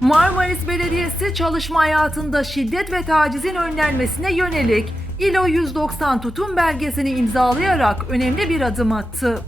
Marmaris Belediyesi çalışma hayatında şiddet ve tacizin önlenmesine yönelik ILO 190 tutum belgesini imzalayarak önemli bir adım attı.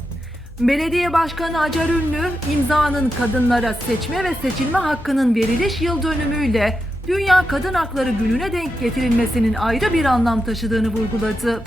Belediye Başkanı Acar Ünlü, imzanın kadınlara seçme ve seçilme hakkının veriliş yıl dönümüyle Dünya Kadın Hakları Günü'ne denk getirilmesinin ayrı bir anlam taşıdığını vurguladı.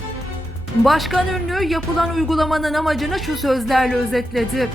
Başkan Ünlü yapılan uygulamanın amacını şu sözlerle özetledi.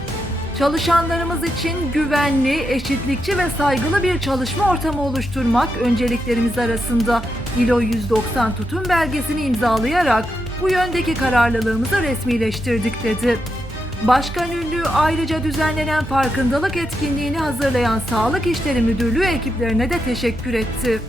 Çalışanlarımız için güvenli, eşitlikçi ve saygılı bir çalışma ortamı oluşturmak önceliklerimiz arasında ILO 190 tutum belgesini imzalayarak bu yöndeki kararlılığımızı resmileştirdik dedi. Başkan Ünlü ayrıca düzenlenen farkındalık etkinliğini hazırlayan Sağlık İşleri Müdürlüğü ekiplerine de teşekkür etti.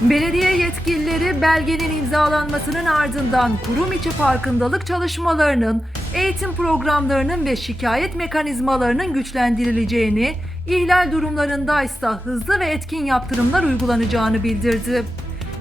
Belediye yetkilileri belgenin imzalanmasının ardından kurum içi farkındalık çalışmalarının, eğitim programlarının ve şikayet mekanizmalarının güçlendirileceğini, ihlal durumlarında ise hızlı ve etkin yaptırımlar uygulanacağını bildirdi.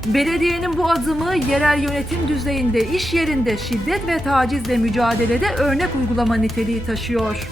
Belediyenin bu adımı yerel yönetim düzeyinde iş yerinde şiddet ve tacizle mücadelede örnek uygulama niteliği taşıyor.